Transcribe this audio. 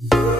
you.